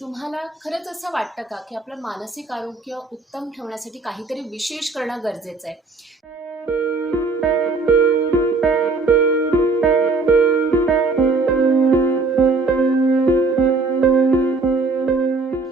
तुम्हाला खरंच असं वाटतं का की आपलं मानसिक आरोग्य उत्तम ठेवण्यासाठी काहीतरी विशेष करणं गरजेचं आहे?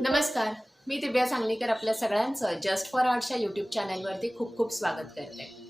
नमस्कार. मी दिव्या सांगलीकर आपल्या सगळ्यांचं जस्ट फॉर आर्टच्या यूट्यूब चॅनलवरती खूप खूप स्वागत करते.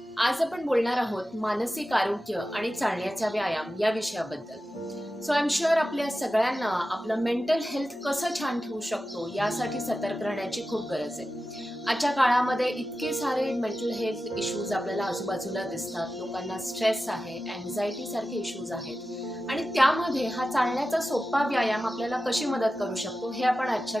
आज आपण बोलणार आहोत मानसिक आरोग्य आणि चालण्याचा व्यायाम या विषयाबद्दल. सो आय एम शुअर आपल्या सगळ्यांना आपलं मेंटल हेल्थ कसं छान ठेवू शकतो यासाठी सतर्क राहण्याची खूप गरज आहे. आजच्या काळामध्ये इतके सारे मेंटल हेल्थ इश्यूज आपल्याला आजूबाजूला दिसतात. लोकांना स्ट्रेस आहे अँझायटीसारखे इश्यूज आहेत. आणि त्यामध्ये हा चालण्याचा सोपा व्यायाम आपल्याला कशी मदत करू शकतो हे आपण आजच्या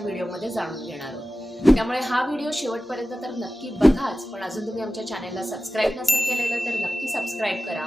व्हिडिओमध्ये जाणून घेणार आहोत. त्यामुळे हा व्हिडिओ शेवटपर्यंत तर नक्की बघाच. पण अजून तुम्ही आमच्या चॅनेलला सबस्क्राईब नसेल केलेलं तर नक्की सबस्क्राईब करा.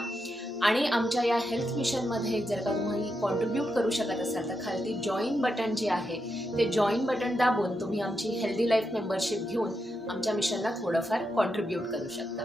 आणि आमच्या या हेल्थ मिशनमध्ये जर का तुम्ही कॉन्ट्रीब्यूट करू शकत असाल तर खालती जॉईन बटन जे आहे ते जॉईन बटन दाबून तुम्ही आमची हेल्दी लाईफ मेंबरशिप घेऊन आमच्या मिशनला थोडंफार कॉन्ट्रीब्यूट करू शकता.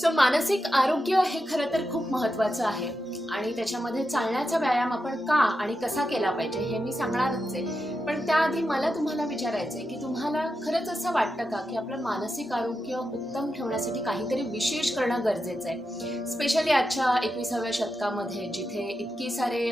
सो मानसिक आरोग्य हे खरं तर खूप महत्त्वाचं आहे. आणि त्याच्यामध्ये चालण्याचा व्यायाम आपण का आणि कसा केला पाहिजे हे मी सांगणारच आहे. पण त्याआधी मला तुम्हाला विचारायचं आहे की तुम्हाला खरंच असं वाटतं का की आपलं मानसिक आरोग्य उत्तम ठेवण्यासाठी काहीतरी विशेष करणं गरजेचं आहे? स्पेशली आजच्या एकविसाव्या शतकामध्ये जिथे इतके सारे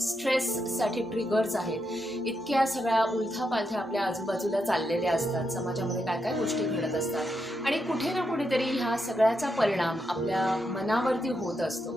स्ट्रेससाठी ट्रिगर्स आहेत इतक्या सगळ्या उलथापालथ्या आपल्या आजूबाजूला चाललेल्या असतात. समाजामध्ये काय काय गोष्टी घडत असतात? आणि कुठे ना कुठेतरी ह्या सगळ्या त्याचा परिणाम आपल्या मनावरती होत असतो.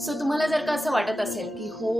सो तुम्हाला जर का असं वाटत असेल की हो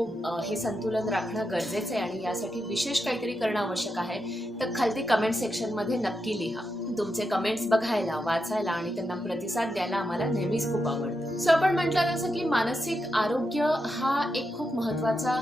हे संतुलन राखणं गरजेचं आहे आणि यासाठी विशेष काहीतरी करणं आवश्यक आहे तर खालती कमेंट सेक्शनमध्ये नक्की लिहा. तुमचे कमेंट्स बघायला वाचायला आणि त्यांना प्रतिसाद द्यायला आम्हाला नेहमीच खूप आवडतं. सो आपण म्हटलं जसं की मानसिक आरोग्य हा एक खूप महत्त्वाचा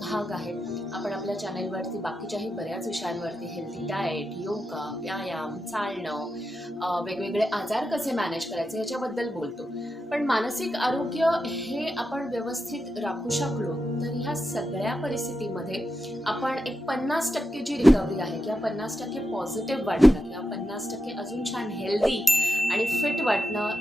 भाग आहे आपण आपल्या चॅनेलवरती बाकीच्याही बऱ्याच विषयांवरती हेल्दी डाएट योगा व्यायाम चालणं वेगवेगळे आजार कसे मॅनेज करायचे ह्याच्याबद्दल बोलतो. पण मानसिक आरोग्य हे आपण व्यवस्थित राखू शकलो तर ह्या सगळ्या परिस्थितीमध्ये आपण एक पन्नास टक्के जी रिकव्हरी आहे किंवा पन्नास टक्के पॉझिटिव्ह वाटणं किंवा पन्नास टक्के अजून छान हेल्दी आणि फिट वाटणं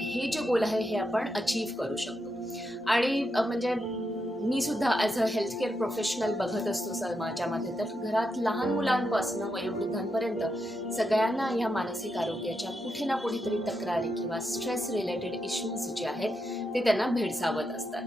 हे जे गोल आहे हे आपण अचीव करू शकतो. आणि म्हणजे मी सुद्धा ॲज अ हेल्थकेअर प्रोफेशनल बघत असतो समाजामध्ये तर घरात लहान मुलांपासून वयोवृद्धांपर्यंत सगळ्यांना ह्या मानसिक आरोग्याच्या कुठे ना कुठेतरी तक्रारी किंवा स्ट्रेस रिलेटेड इश्यूज जे आहेत ते त्यांना भेडसावत असतात.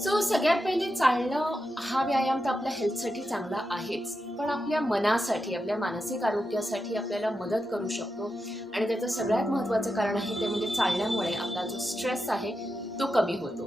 सो सगळ्यात पहिले चालणं हा व्यायाम तर आपल्या हेल्थसाठी चांगला आहेच. पण आपल्या मनासाठी आपल्या मानसिक आरोग्यासाठी आपल्याला मदत करू शकतो. आणि त्याचं सगळ्यात महत्त्वाचं कारण आहे ते म्हणजे चालण्यामुळे आपला जो स्ट्रेस आहे तो कमी होतो.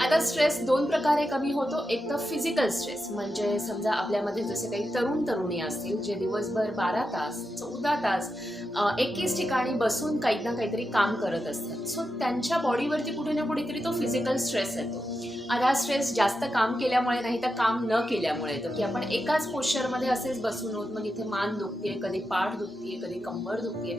आता स्ट्रेस दोन प्रकारे कमी होतो एक तर फिजिकल स्ट्रेस म्हणजे समजा आपल्यामध्ये जसे काही तरुण तरुणी असतील जे दिवसभर बारा तास चौदा तास अ, एकीच ठिकाणी बसून काही ना काहीतरी काम करत असतात. सो त्यांच्या बॉडीवरती कुठे ना कुठेतरी तो फिजिकल स्ट्रेस येतो. आता स्ट्रेस जास्त काम केल्यामुळे नाही तर काम न केल्यामुळे येतो. की आपण एकाच पोश्चरमध्ये असेच बसून होत मग इथे मान दुखते कधी पाठ दुखते कधी कंबर दुखते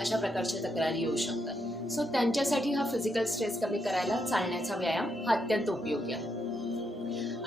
अशा प्रकारच्या तक्रारी येऊ शकतात. सो त्यांच्यासाठी हा फिजिकल स्ट्रेस कमी करायला चालण्याचा व्यायाम हा अत्यंत उपयोगी आहे.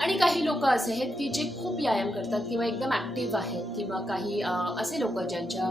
आणि काही लोक असे आहेत की जे खूप व्यायाम करतात किंवा एकदम ॲक्टिव्ह आहेत किंवा काही असे लोक ज्यांच्या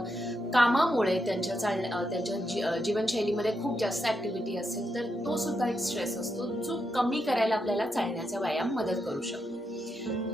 कामामुळे त्यांच्या चाल त्यांच्या जी जीवनशैलीमध्ये खूप जास्त ॲक्टिव्हिटी असेल तर तो सुद्धा एक स्ट्रेस असतो जो कमी करायला आपल्याला चालण्याचा व्यायाम मदत करू शकतो.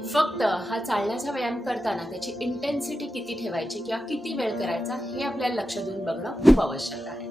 फक्त हा चालण्याचा व्यायाम करताना त्याची इंटेन्सिटी किती ठेवायची किंवा किती वेळ करायचा हे आपल्याला लक्ष देऊन बघणं खूप आवश्यक आहे.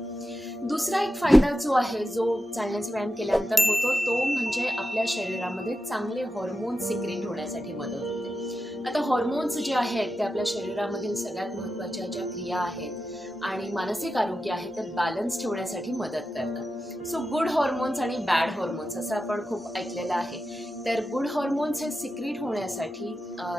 दुसरा एक फायदा जो आहे जो चालण्याचा व्यायाम केल्यानंतर होतो तो म्हणजे आपल्या शरीरामध्ये चांगले हॉर्मोन्स सिक्रेट होण्यासाठी मदत होते. आता हॉर्मोन्स जे आहेत ते आपल्या शरीरामधील सगळ्यात महत्त्वाच्या ज्या क्रिया आहेत आणि मानसिक आरोग्य आहे ते बॅलन्स ठेवण्यासाठी मदत करतात. सो गुड हॉर्मोन्स आणि बॅड हॉर्मोन्स असं आपण खूप ऐकलेलं आहे. तर गुड हॉर्मोन्स हे सिक्रीट होण्यासाठी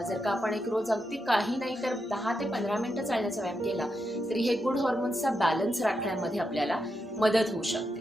जर का आपण एक रोज अगदी काही नाही तर दहा ते पंधरा मिनटं चालण्याचा व्यायाम केला तरी हे गुड हॉर्मोन्सचा बॅलन्स राखण्यामध्ये आपल्याला मदत होऊ शकते.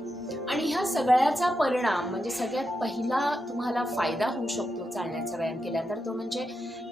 आणि ह्या सगळ्याचा परिणाम म्हणजे सगळ्यात पहिला तुम्हाला फायदा होऊ शकतो चालण्याचा व्यायाम केल्यानंतर तो म्हणजे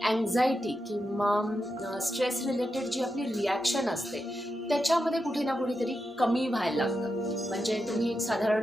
अँझायटी किंवा स्ट्रेस रिलेटेड जी आपली रिॲक्शन असते त्याच्यामध्ये कुठे ना कुठेतरी कमी व्हायला लागतं. म्हणजे तुम्ही एक साधारण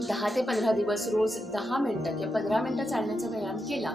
दहा ते पंधरा दिवस रोज दहा मिनटं किंवा पंधरा मिनटं चालण्याचा व्यायाम केला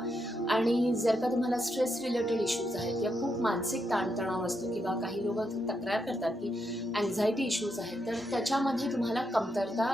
आणि जर का तुम्हाला स्ट्रेस रिलेटेड इश्यूज आहेत किंवा खूप मानसिक ताणतणाव असतो किंवा काही लोक तक्रार करतात की अँझायटी इश्यूज आहेत तर त्याच्यामध्ये तुम्हाला कमतरता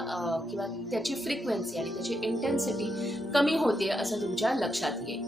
किंवा त्याची फ्रिक्वेन्सी आणि त्याची इंटेन्सिटी कमी होते असं तुमच्या लक्षात येईल.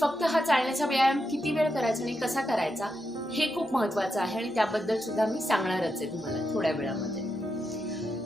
फक्त हा चालण्याचा व्यायाम किती वेळ करायचा आणि कसा करायचा हे खूप महत्त्वाचं आहे आणि त्याबद्दल सुद्धा मी सांगणारच आहे तुम्हाला थोड्या वेळामध्ये.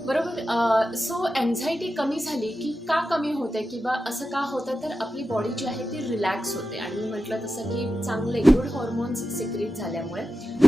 बरोबर. सो एन्झायटी कमी झाली की का कमी होते किंवा असं का होतं तर आपली बॉडी जी आहे ती रिलॅक्स होते. आणि मी म्हटलं तसं की चांगले गुड हॉर्मोन्स सिक्रेट झाल्यामुळे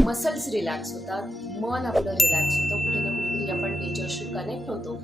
मसल्स रिलॅक्स होतात मन आपलं रिलॅक्स होतं. कुठे ना कुठेतरी आपण नेचरशी कनेक्ट होतो.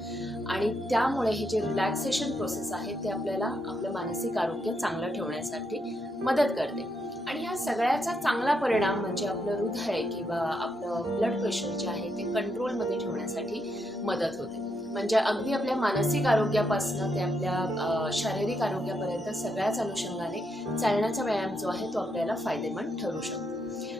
आणि त्यामुळे हे जे रिलॅक्सेशन प्रोसेस आहे ते आपल्याला आपलं मानसिक आरोग्य चांगलं ठेवण्यासाठी मदत करते. आणि ह्या सगळ्याचा चांगला परिणाम म्हणजे आपलं हृदय किंवा आपलं ब्लड प्रेशर जे आहे ते कंट्रोलमध्ये ठेवण्यासाठी मदत होते. म्हणजे अगदी आपल्या मानसिक आरोग्यापासून ते आपल्या शारीरिक आरोग्यापर्यंत सगळ्याच अनुषंगाने चालण्याचा व्यायाम जो आहे तो आपल्याला फायदेमंद ठरू शकतो.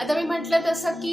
आता मी म्हटलं तसं की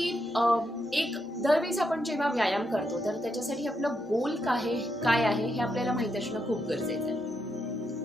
एक दरवेळेस आपण जेव्हा व्यायाम करतो तर त्याच्यासाठी आपलं गोल काय आहे काय आहे हे आपल्याला माहीत असणं खूप गरजेचं आहे.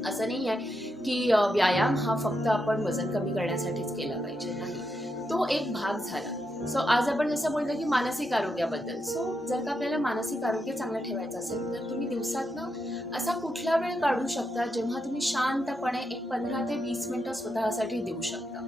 असं नाही आहे की व्यायाम हा फक्त आपण वजन कमी करण्यासाठीच केला पाहिजे नाही. तो एक भाग झाला. सो आज आपण जसं बोलतो की मानसिक आरोग्याबद्दल. सो जर का आपल्याला मानसिक आरोग्य चांगलं ठेवायचं असेल तर तुम्ही दिवसातनं असा कुठला वेळ काढू शकता जेव्हा तुम्ही शांतपणे एक पंधरा ते वीस मिनटं स्वतःसाठी देऊ शकता.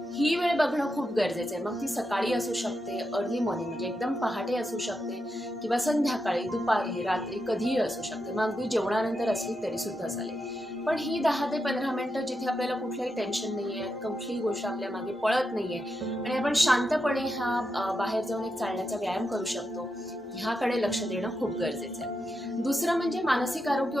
ही वेळ बघणं खूप गरजेचं आहे. मग ती सकाळी असू शकते अर्ली मॉर्निंग म्हणजे एकदम पहाटे असू शकते किंवा संध्याकाळी दुपारी रात्री कधीही असू शकते. मग अगदी जेवणानंतर असली तरी सुद्धा चालेल. पण ही दहा ते पंधरा मिनटं जिथे आपल्याला कुठलंही टेन्शन नाही आहे कुठलीही गोष्ट आपल्या मागे पळत नाही आहे आणि आपण शांतपणे हा बाहेर जाऊन एक चालण्याचा व्यायाम करू शकतो ह्याकडे लक्ष देणं खूप गरजेचं आहे. दुसरं म्हणजे मानसिक आरोग्य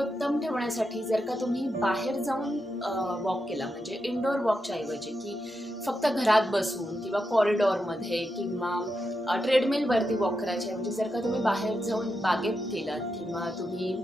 उत्तम ठेवण्यासाठी जर का तुम्ही बाहेर जाऊन वॉक केला म्हणजे इनडोअर वॉकच्या ऐवजी की फक्त घरात बसून किंवा कॉरिडॉरमध्ये किंवा ट्रेडमिलवरती वॉक करायचे. म्हणजे जर का तुम्ही बाहेर जाऊन बागेत केलात किंवा तुम्ही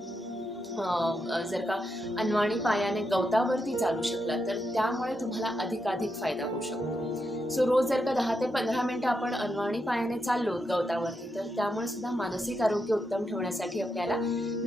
जर का अनवाणी पायाने गवतावरती चालू शकला तर त्यामुळे तुम्हाला अधिकाधिक फायदा होऊ शकतो. सो रोज जर का दहा ते पंधरा मिनटं आपण अनवाणी पायाने चाललो गवतावरती तर त्यामुळे सुद्धा मानसिक आरोग्य उत्तम ठेवण्यासाठी आपल्याला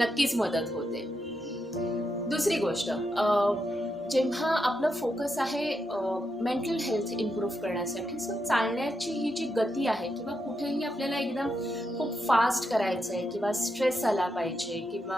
नक्कीच मदत होते. दुसरी गोष्ट जेव्हा आपलं फोकस आहे मेंटल हेल्थ इम्प्रूव्ह करण्यासाठी सो चालण्याची ही जी गती आहे किंवा कुठेही आपल्याला एकदम खूप फास्ट करायचं आहे किंवा स्ट्रेस आला पाहिजे किंवा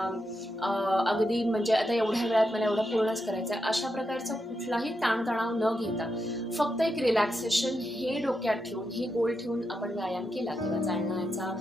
अगदी म्हणजे आता एवढ्या वेळात मला एवढं पूर्णच करायचं आहे अशा प्रकारचा कुठलाही ताणतणाव न घेता फक्त एक रिलॅक्सेशन हे डोक्यात ठेवून हे गोल ठेवून आपण व्यायाम केला किंवा चालण्याचा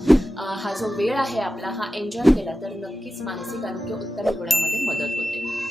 हा जो वेळ आहे आपला हा एन्जॉय केला तर नक्कीच मानसिक आरोग्य उत्तर ठेवण्यामध्ये मदत होते.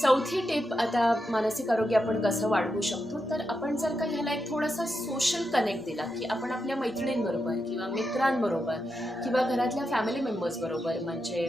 चौथी टिप आता मानसिक आरोग्य आपण कसं वाढवू शकतो? तर आपण जर का ह्याला एक थोडासा सोशल कनेक्ट दिला की आपण आपल्या मैत्रिणींबरोबर किंवा मित्रांबरोबर किंवा घरातल्या फॅमिली मेंबर्सबरोबर म्हणजे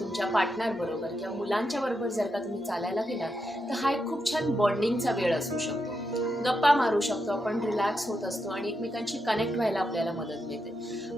तुमच्या पार्टनरबरोबर किंवा मुलांच्या बरोबर जर का तुम्ही चालायला गेलात तर हा एक खूप छान बॉन्डिंगचा वेळ असू शकतो. गप्पा मारू शकतो आपण रिलॅक्स होत असतो आणि एकमेकांशी कनेक्ट व्हायला आपल्याला मदत मिळते.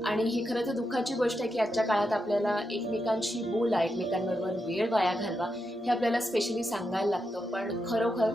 आणि ही खरं तर दुःखाची गोष्ट आहे की आजच्या काळात आपल्याला एकमेकांशी बोला एकमेकांबरोबर वेळ वाया घालवा हे आपल्याला स्पेशली सांगायला लागतं. पण खरोखर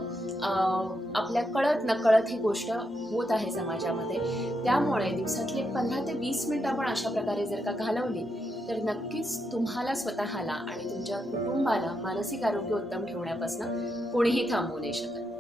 आपल्या कळत नकळत ही गोष्ट होत आहे समाजामध्ये. त्यामुळे दिवसातले पंधरा ते वीस मिनटं आपण अशा प्रकारे जर का घालवली तर नक्कीच तुम्हाला स्वतःला आणि तुमच्या कुटुंबाला मानसिक आरोग्य उत्तम ठेवण्यापासून कोणीही थांबवू नाही शकत.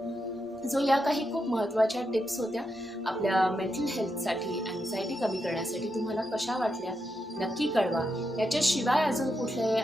जो या काही खूप महत्त्वाच्या टिप्स होत्या आपल्या मेंटल हेल्थसाठी अँझायटी कमी करण्यासाठी तुम्हाला कशा वाटल्या नक्की कळवा. याच्याशिवाय अजून कुठले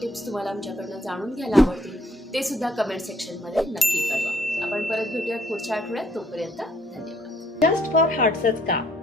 टिप्स तुम्हाला आमच्याकडनं जाणून घ्यायला आवडतील ते सुद्धा कमेंट सेक्शनमध्ये नक्की कळवा. आपण परत भेटूयात पुढच्या आठवड्यात. तोपर्यंत धन्यवाद. जस्ट फॉर हार्ट्सच का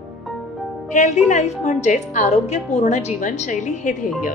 हेल्दी लाईफ म्हणजेच आरोग्यपूर्ण जीवनशैली हे ध्येय.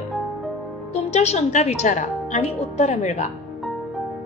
तुमच्या शंका विचारा आणि उत्तरं मिळवा.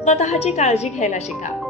स्वतःची काळजी घ्यायला शिका.